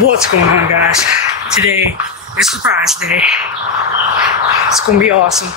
What's going on, guys? Today is surprise day. It's gonna be awesome.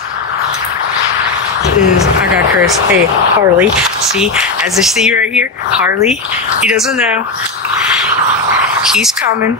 Is I got Chris. Hey, Harley. See, as you see right here, Harley. He doesn't know. He's coming.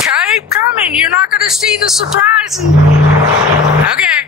Keep coming. You're not gonna see the surprise. Okay.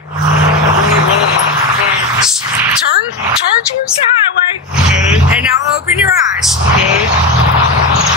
Turn, turn towards the highway, Okay, and now open your eyes. okay.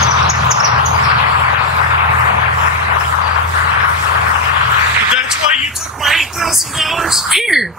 That's why you took my eight thousand dollars? Here,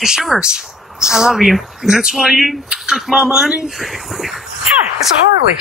it's yours. I love you. That's why you took my money? Yeah, it's a Harley.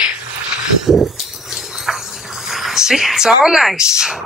See, it's all nice. You really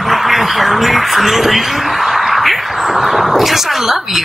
bought me a Harley for no reason? Yeah, because I love you.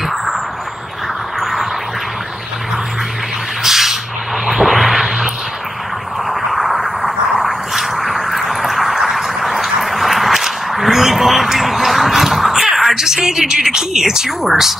You really bought me a Harley? Yeah, I just handed you the key. It's yours.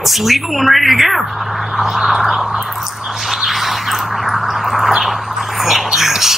It's legal and ready to go. This.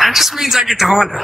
That just means I get the Honda.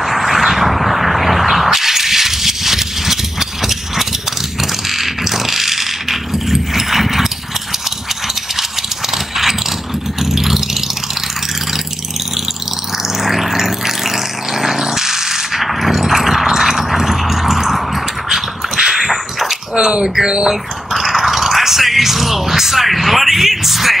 Oh god. I say he's a little excited. What do you think?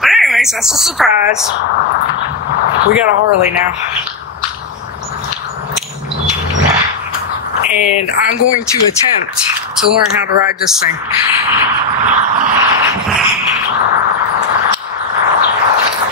But anyways, that's a surprise. We got a Harley now. And I'm going to attempt to learn how to ride this thing.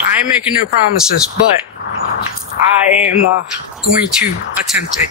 I ain't making no promises, but I am uh, going to attempt it.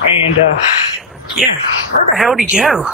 And uh, yeah, where the hell did he go?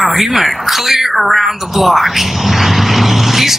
Oh, he went clear around the block. He's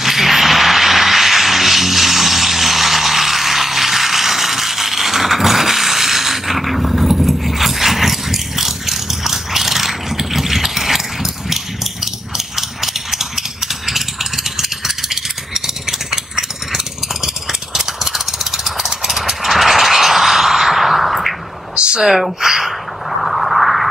so.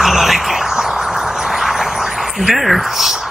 I like it. Better.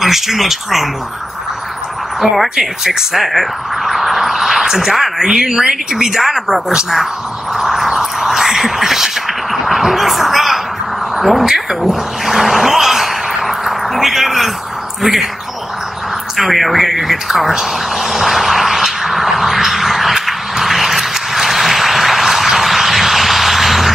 There's too much chrome on it. Oh, I can't fix that. It's a Dyna. You and Randy could be Dyna brothers now. Going for a ride. Well, go. Why? We gotta We got. Oh yeah, we gotta go get the car.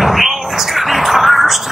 Oh, it's got new tires too.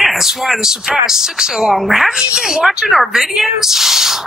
Yeah, that's why the surprise took so long. Have you been watching our videos?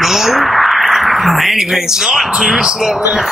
No, anyways, not to. Way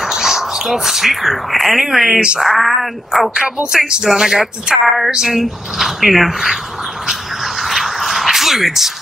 stuff secret. anyways, I a couple things done. I got the tires and you know fluids.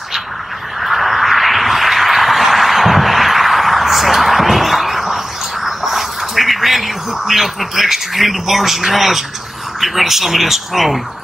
Maybe Randy will hook me up with the extra handlebars and risers. Get rid of some of this chrome.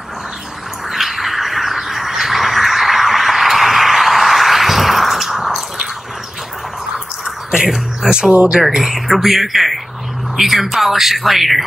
Babe, that's a little dirty. It'll be okay. You can polish it later.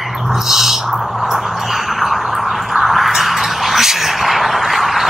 That's a,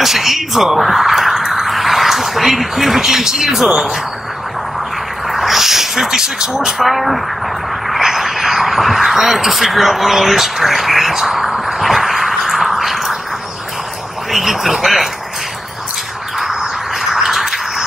that's an Evo. That's the 80 cubic inch Evo. 56 horsepower. I have to figure out what all this crap is. How do you get to the back?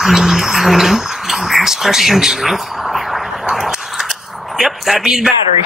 Mm, Ask questions. Yep, that'd be the battery.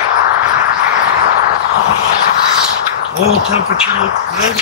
Oil temperature look good.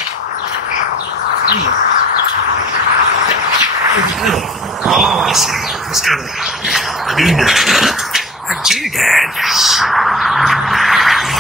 Oh, I see. It's got a, a doodad. A doodad.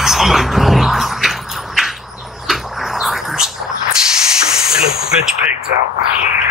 Somebody. Frickers. They let the bitch pigs out.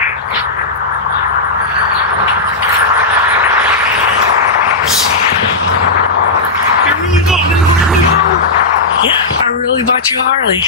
Yeah, I really bought you a Harley.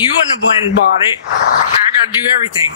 You wouldn't have went and bought it. I gotta do everything.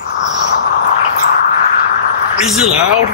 Is it loud?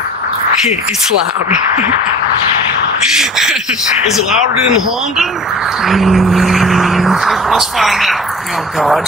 it's loud. Is it louder than Honda? Mm, Let's find out. oh god.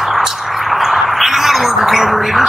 I know how to work a carburetor.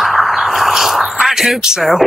I'd hope so.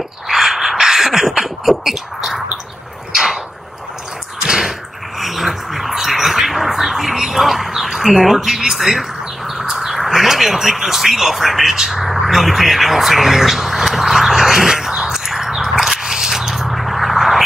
Or No. TV stand. We might be able to take those feet off that bitch. No, we can't. They won't fit on yours.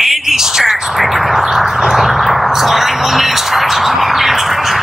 And he's trash picking. Sorry, one man's trash is another man's treasure.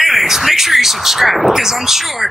Anyways, make sure you subscribe because I'm sure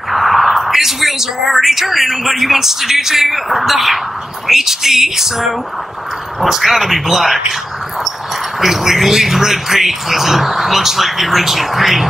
his wheels are already turning on what he wants to do to the HD. So Well, it's got to be black. We, we can leave red paint because it looks like the original paint.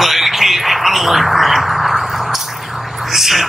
But it can't. I don't like. It's it.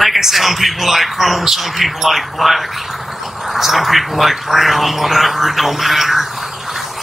like I said, Some people like chrome, some people like black, some people like brown, whatever, it don't matter.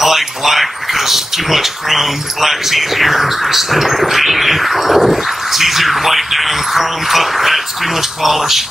I like black because too much chrome, black's easier, especially when you're. It's easier to wipe down. Chrome, cut- that's too much polish,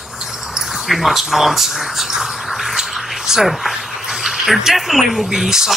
too much nonsense. so there definitely will be some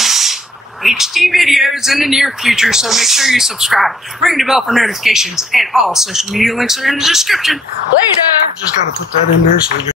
HD videos in the near future. So make sure you subscribe, ring the bell for notifications, and all social media links are in the description. Later. Just gotta put that in there so we